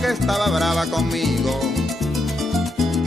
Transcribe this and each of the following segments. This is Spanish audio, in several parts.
que estaba brava conmigo.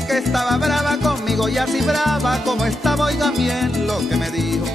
Que estaba brava conmigo y así brava como estaba, oigan bien lo que me dijo.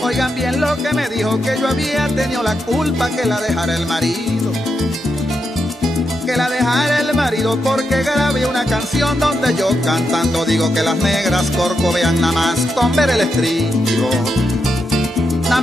Oigan bien lo que me dijo, que yo había tenido la culpa que la dejara el marido. Que la dejara el marido porque grabé una canción donde yo cantando digo que las negras corcovean nada más con ver el estribo.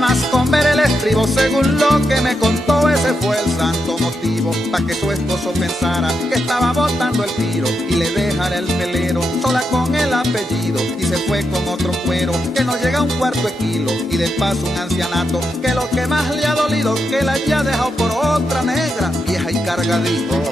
Más con ver el estribo, según lo que me contó, ese fue el santo motivo. para que su esposo pensara que estaba botando el tiro y le dejara el pelero sola con el apellido. Y se fue con otro cuero que no llega a un cuarto de kilo. Y de paso un ancianato que lo que más le ha dolido, que la haya dejado por otra negra, vieja y cargaditos.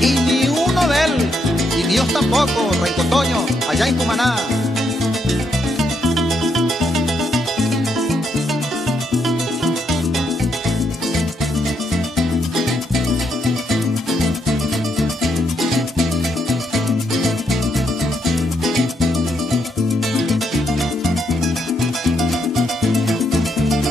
Y ni uno de él, y Dios tampoco, Rey Cotoño, allá en Cumaná.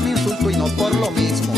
Me insultó y no por lo mismo.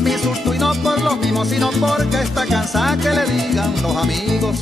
Me insultó y no por lo mismo, sino porque está cansada que le digan los amigos.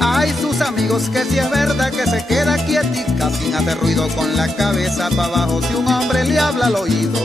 Hay sus amigos que si es verdad que se queda quietica sin hacer ruido con la cabeza para abajo si un hombre le habla al oído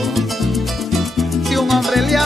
un hombre le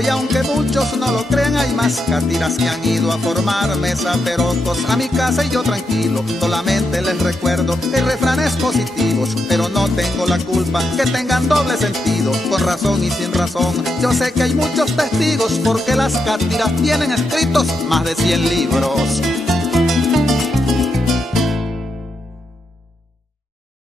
y aunque muchos no lo crean hay más catiras que han ido a formar mesa perocos a mi casa y yo tranquilo solamente les recuerdo que refranes positivos pero no tengo la culpa que tengan doble sentido con razón y sin razón. Yo sé que hay muchos testigos porque las cátiras tienen escritos más de 100 libros